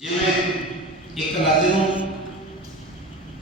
ਜਿਵੇਂ ਇੱਕ ਲੱਜ ਨੂੰ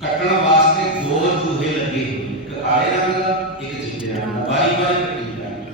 ਕੱਟਣ ਵਾਸਤੇ ਦੋ ਚੂਹੇ ਲੱਗੇ ਹੋਏ। ਇੱਕ ਕਾਲੇ ਰੰਗ ਦਾ ਇੱਕ ਚਿੱਟੇ ਰੰਗ ਦਾ। ਵਾਰੀ ਵਾਰੀ ਕੱਟੀ ਜਾਂਦੇ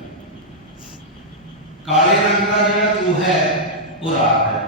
ਕਾਲੇ ਰੰਗ ਦਾ ਜਿਹੜਾ ਚੂਹਾ ਹੈ ਉਹ ਰਾਤ ਹੈ।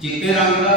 ਚਿੱਟੇ ਰੰਗ ਦਾ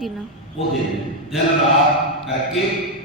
ਦਿਨ। ਉਹ ਦਿਨ ਦਿਨ ਰਾਤ ਕਰਕੇ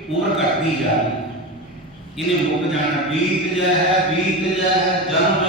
ਉਮਰ ਘਟਦੀ ਜਾ ਰਹੀ ਇਹਨੇ ਮੁੱਕ ਜਾਣਾ। ਬੀਤ ਜਾ ਹੈ ਬੀਤ ਜਾ ਹੈ ਜਨਮ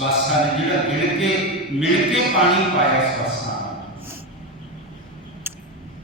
ਸਵਾਸਾਂ ਨੇ ਜਿਹੜਾ ਗਿਣ ਕੇ ਮਿਲ ਕੇ ਪਾਣੀ ਪਾਇਆ ਸਵਾਸਾਂ ਨਾਲ।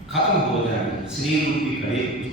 ਖਤਮ ਹੋ ਜਾਣਾ ਸਰੀਰ ਰੂਪੀ ਕੜੇ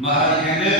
ਮਹਾਰਾਜ ਕਹਿੰਦੇ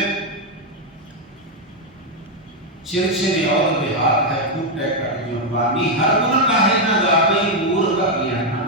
ਚਿਰ ਚਿਰ ਔਰ ਬਿਹਾਰ ਹੈ ਫੂਟੇ ਕਰ ਜੋ ਬਾਣੀ ਹਰ ਗੁਣ ਕਾਹੇ ਨਾ ਗਾਵੇ ਮੂਰਖ ਗਿਆਨਾ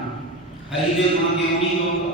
ਹਰੀ ਦੇ ਗੁਣ ਕਿਉਂ ਨਹੀਂ ਗਾਉਂਦਾ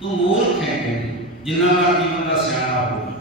ਤੂੰ ਮੂਰਖ ਹੈ ਕਹਿੰਦੇ ਜਿੰਨਾ ਮਰਜੀ ਬੰਦਾ ਸਿਆਣਾ ਹੋਵੇ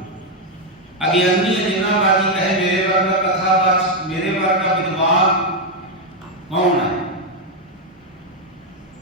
ਅਗਿਆਨੀ ਹੈ ਜਿੰਨਾ ਮਰਜੀ ਕਹੇ ਮੇਰੇ ਵਰਗਾ ਕਥਾ ਬਾਚ ਮੇਰੇ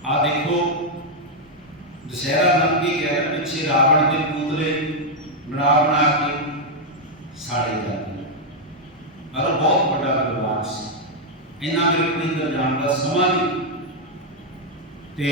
ਆ ਦੇਖੋ, ਦਸ਼ਹਿਰਾ ਨੰਦ ਕੀ ਕਹਿ ਪਿੱਛੇ ਰਾਵਣ ਦੇ ਪੂਤਲੇ ਬਣਾ ਬਣਾ ਕੇ ਸਾੜੇ ਜਾਂਦੇ ਪਰ ਬਹੁਤ ਵੱਡਾ ਵਿਦਵਾਨ ਸੀ। ਇਹਨਾਂ ਮੇਰੇ ਕੋਲ ਜਾਣ ਦਾ ਸਮਾਂ ਨਹੀਂ। ਤੇ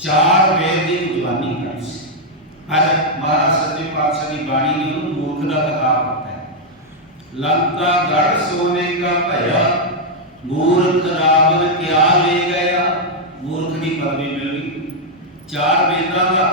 ਚਾਰ ਵੇਦ ਦੀ ਜਵਾਨੀ ਕਰ ਸੀ। ਅੱਜ ਮਹਾਰਾਜ ਸੱਚੇ ਪਾਤਸ਼ਾਹ ਦੀ ਬਾਣੀ ਨੇ ਉਹਨੂੰ ਮੂਰਖ ਦਾ ਖਿਤਾਬ ਦਿੱਤਾ ਹੈ। ਲੰਕਾ ਗੜ ਸੋਨੇ ਕਾ ਭਇਆ, ਮੂਰਖ ਰਾਵਣ ਕਿਆ ਚਾਰ ਵੇਦਾਂ ਦਾ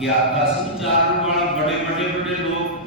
ਗਿਆਤਾ ਸੀ ਚਾਰਨ ਵਾਲਾ ਬੜੇ ਬੜੇ ਬੜੇ ਲੋਕ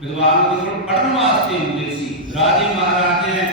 ਵਿਦਵਾਨ ਦੇ ਕੋਲ ਪੜਨ ਵਾਸਤੇ ਹੁੰਦੇ ਸੀ ਰਾਜੇ ਮਹਾਰਾਜੇ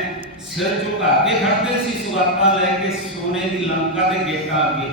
ਸਿਰ ਝੁਕਾ ਕੇ ਖੜਦੇ ਸੀ ਸੁਗਾਤਾਂ ਲੈ ਕੇ ਸੋਨੇ ਦੀ ਲੰਕਾ ਦੇ ਗੇਟਾਂ ਅੱਗੇ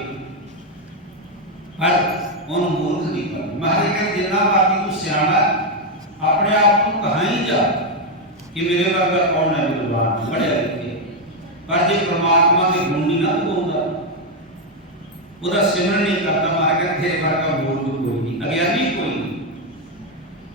ਪਰ ਉਹਨੂੰ ਮੂਰਖ ਨਹੀਂ ਕਰ ਮਹਾਰਾਜ ਕਹਿੰਦੇ ਜਿੰਨਾ ਵਾਕੀ ਤੂੰ ਸਿਆਣਾ ਆਪਣੇ ਆਪ ਨੂੰ ਕਹਾਈ ਜਾ ਕਿ ਮੇਰੇ ਵਰਗਾ ਕੌਣ ਹੈ ਵਿਦਵਾਨ ਪੜਿਆ ਲਿਖਿਆ ਪਰ ਜੇ ਪ੍ਰਮਾਤਮਾ ਦੇ ਗੁਣ ਨਹੀਂ ਨਾ ਪਾਉਂਦਾ ਉਹਦਾ ਸਿਮਰਨ ਨਹੀਂ ਕਰਦਾ ਮਹਾਰਾਜ ਕਹਿੰਦੇ ਤੇਰੇ ਵਰਗਾ ਮੂਰਖ ਕੋਈ ਨਹੀਂ। ਅਗਿਆਨੀ ਕੋਈ ਨਹੀਂ।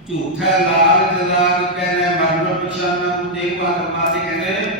ਝੂਠਾ ਲਾਲਚ ਲਾਗ ਕਹਿੰਦੇ, ਮਰਨ ਪਿਛਾਨਾ ਨੂੰ ਦੇਖਵਾ ਕਰਮਾਤੇ ਕਹਿੰਦੇ ਨੇ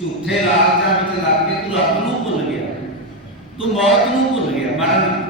ਝੂਠੇ ਲਾਲਚਾਂ ਵਿੱਚ ਲੱਗ ਕੇ ਤੂੰ ਰੱਬ ਨੂੰ ਭੁੱਲ ਗਿਆ। ਤੂੰ ਮੌਤ ਨੂੰ ਭੁੱਲ ਗਿਆ, ਮਰਨ।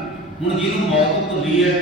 ਹੁਣ ਜਿਹਨੂੰ ਮੌਤ ਭੁੱਲੀ ਹੈ,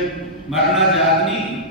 ਮਰਨਾ ਯਾਦ ਨਹੀਂ,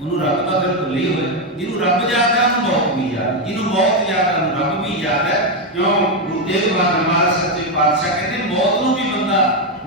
ਉਹਨੂੰ ਰੱਬ ਦਾ ਫਿਰ ਭੁੱਲ ਹੋਇਆ। ਜਿਹਨੂੰ ਰੱਬ ਯਾਦ ਹੈ ਉਹਨੂੰ ਮੌਤ ਵੀ ਯਾਦ ਜਿਹਨੂੰ ਮੌਤ ਯਾਦ ਹੈ ਉਹਨੂੰ ਰੱਬ ਵੀ ਯਾਦ ਹੈ ਕਿਉਂ? ਗੁਰੂ ਤੇਗ ਬਹਾਦਰ ਮਹਾਰਾਜ ਸੱਚੇ ਪਾਤਸ਼ਾਹ ਕਹਿੰਦੇ, ਮੌਤ ਨੂੰ ਵੀ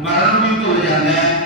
Barang.